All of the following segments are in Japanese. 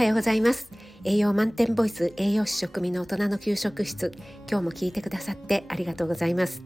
はようございます。栄養満点ボイス栄養士食味の大人の給食室。今日も聞いてくださってありがとうございます。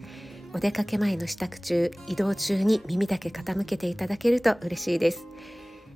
お出かけ前の支度中移動中に耳だけ傾けていただけると嬉しいです。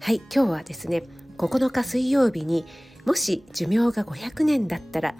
はい今日はですね9日水曜日にもし寿命が500年だったら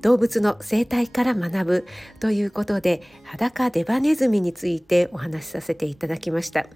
動物の生態から学ぶということで裸デバネズミについてお話しさせていただきました。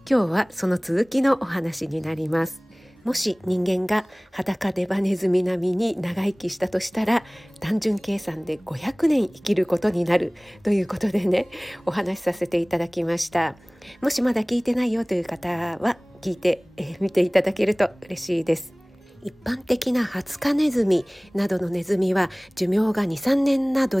今日はその続きのお話になります。もし人間が裸デバネズミ並みに長生きしたとしたら単純計算で500年生きることになるということでねお話しさせていただきました。もしまだ聞いてないよという方は聞いてみていただけると嬉しいです。一般的なハツカネズミなどのネズミは寿命が23年など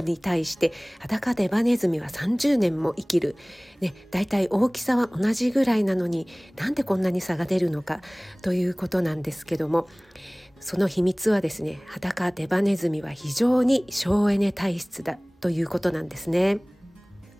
に対して裸デバネズミは30年も生きる、ね、だいたい大きさは同じぐらいなのになんでこんなに差が出るのかということなんですけどもその秘密はですね裸デバネズミは非常に省エネ体質だということなんですね。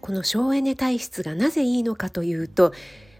この省エネ体質がなぜいいのかというと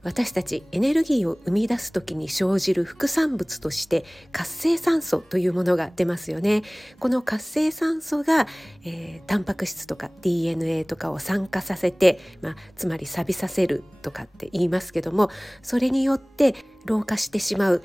私たちエネルギーを生み出す時に生じる副産物として活性酸素というものが出ますよねこの活性酸素が、えー、タンパク質とか DNA とかを酸化させて、まあ、つまり錆びさせるとかって言いますけどもそれによって老化してしまう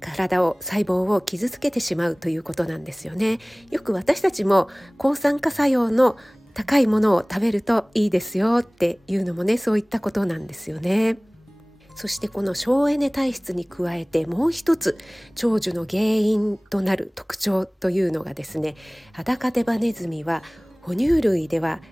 体を細胞を傷つけてしまうということなんですよねよく私たちも抗酸化作用の高いものを食べるといいですよっていうのもねそういったことなんですよね。そしてこの省エネ体質に加えてもう一つ長寿の原因となる特徴というのがですね裸デバネズミは哺乳類では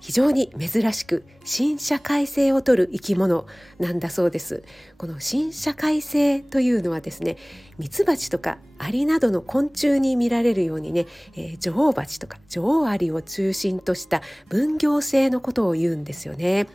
非常に珍しく新社会性をとる生き物なんだそうです。この新社会性というのはですねミツバチとかアリなどの昆虫に見られるようにね、えー、女王蜂とか女王アリを中心とした分業性のことを言うんですよね。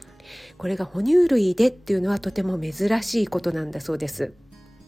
これが哺乳類でっていうのはとても珍しいことなんだそうです。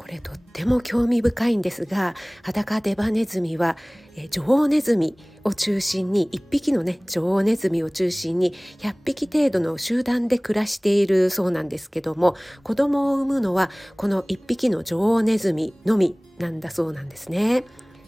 これとっても興味深いんですが裸デバネズミは女王ネズミを中心に1匹のね女王ネズミを中心に100匹程度の集団で暮らしているそうなんですけども子供を産むのはこの1匹の女王ネズミのみなんだそうなんですね。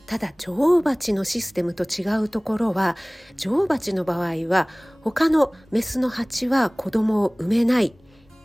ただ女王蜂のシステムと違うところは女王蜂の場合は他のメスの蜂は子供を産めない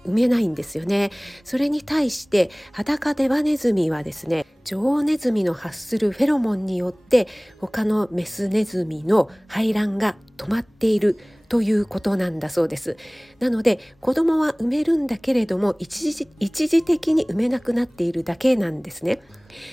産めないんですよね。それに対して裸デバネズミはですね女王ネズミの発するフェロモンによって他のメスネズミの排卵が止まっている。ということなんだそうです。なので子供は産めるんだけれども一時一時的に産めなくなっているだけなんですね。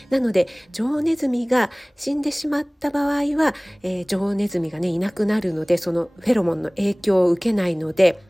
なので女王ネズミが死んでしまった場合は、えー、女王ネズミがねいなくなるのでそのフェロモンの影響を受けないので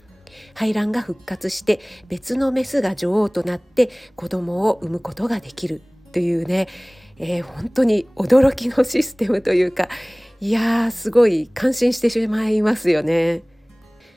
排卵が復活して別のメスが女王となって子供を産むことができるというね、えー、本当に驚きのシステムというかいやーすごい感心してしまいますよね。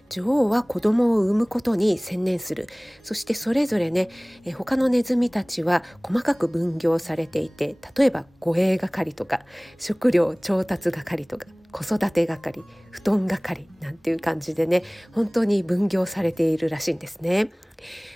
女王は子供を産むことに専念するそしてそれぞれねえ他のネズミたちは細かく分業されていて例えば護衛係とか食料調達係とか子育て係布団係なんていう感じでね本当に分業されているらしいんですね。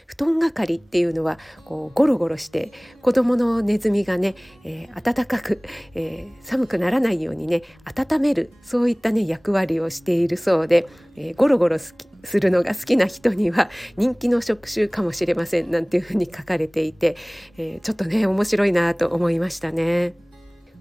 布団係っていうのはこうゴロゴロして子供のネズミがね、えー、暖かく、えー、寒くならないようにね温めるそういったね役割をしているそうで、えー、ゴロゴロするのが好きな人には人気の職種かもしれませんなんていうふうに書かれていて、えちょっとね面白いなと思いましたね。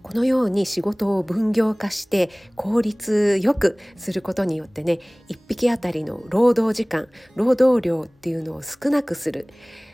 このように仕事を分業化して効率よくすることによってね1匹あたりの労働時間労働量っていうのを少なくする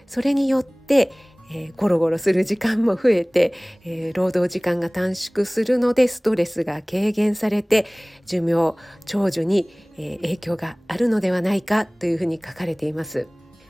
それによって、えー、ゴロゴロする時間も増えて、えー、労働時間が短縮するのでストレスが軽減されて寿命長寿に、えー、影響があるのではないかというふうに書かれています。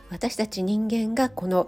私たち人間がこの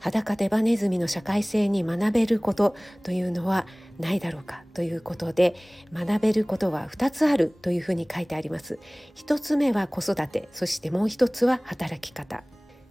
裸デバネズミの社会性に学べることというのはないだろうかということで学べることは2つあるというふうに書いてあります。1つ目は子育てそしてもう1つは働き方。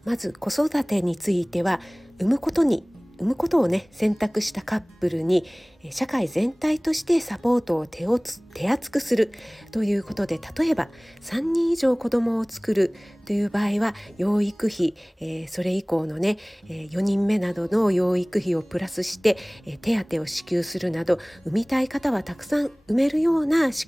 まず子育てについては産むことに産むことをね選択したカップルに社会全体としてサポートを手を手厚くするということで例えば3人以上子供を作るという場合は養育費、えー、それ以降のね、え4人目などの養育費をプラスして、え手当を支給するなど産みたい方はたくさん産めるような仕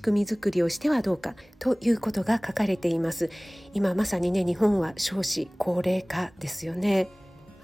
組みづくりをしてはどうかということが書かれています。今まさにね日本は少子高齢化ですよね。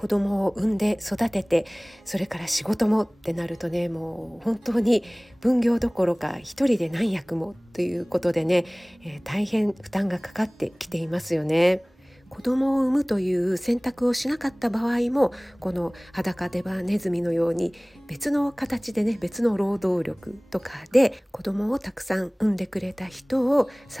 子供を産んで育ててそれから仕事もってなるとねもう本当に分業どころか一人で何役もということでね、えー、大変負担がかかってきていますよね。子供を産むという選択をしなかった場合もこの裸デバネズミのように別の形でね別の労働力とかで子供をたくさん産んでくれた人を支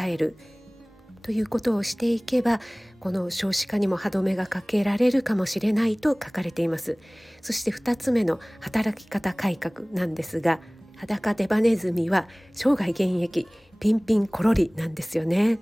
えるということをしていけばこの少子化にも歯止めがかけられるかもしれないと書かれていますそして2つ目の働き方改革なんですが裸デバネズミは生涯現役ピンピンコロリなんですよね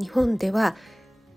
日本では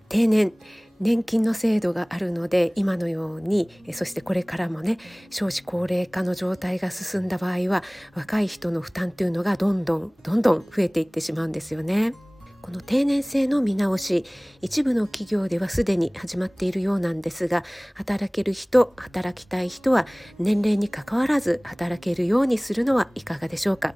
定年年金の制度があるので今のようにそしてこれからもね少子高齢化の状態が進んだ場合は若い人の負担というのがどんどんどんどん増えていってしまうんですよね。この定年制の見直し一部の企業ではすでに始まっているようなんですが働ける人働きたい人は年齢にかかわらず働けるようにするのはいかがでしょうか？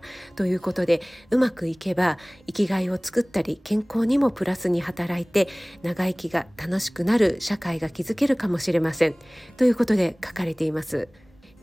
ということでうまくいけば生きがいを作ったり健康にもプラスに働いて長生きが楽しくなる社会が築けるかもしれませんということで書かれています。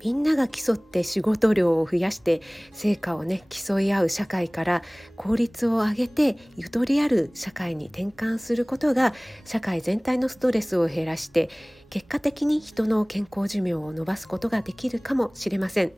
みんなが競って仕事量を増やして成果をね競い合う社会から効率を上げてゆとりある社会に転換することが社会全体のストレスを減らして結果的に人の健康寿命を伸ばすことができるかもしれません。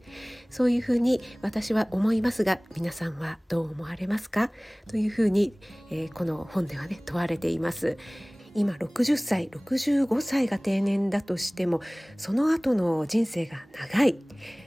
そういうふうに私は思いますが皆さんはどう思われますか？というふうに、えー、この本ではね問われています。今60歳65歳が定年だとしてもその後の人生が長い。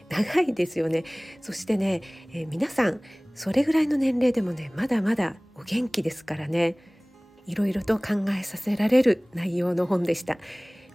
長いですよね。そしてね、えー、皆さんそれぐらいの年齢でもねまだまだお元気ですからね。いろいろと考えさせられる内容の本でした。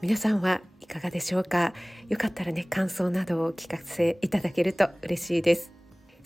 皆さんはいかがでしょうか？よかったらね感想などを聞かせいただけると嬉しいです。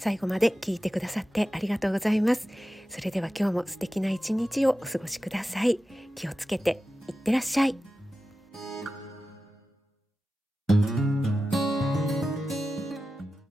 最後まで聞いてくださってありがとうございます。それでは今日も素敵な一日をお過ごしください。気をつけていってらっしゃい。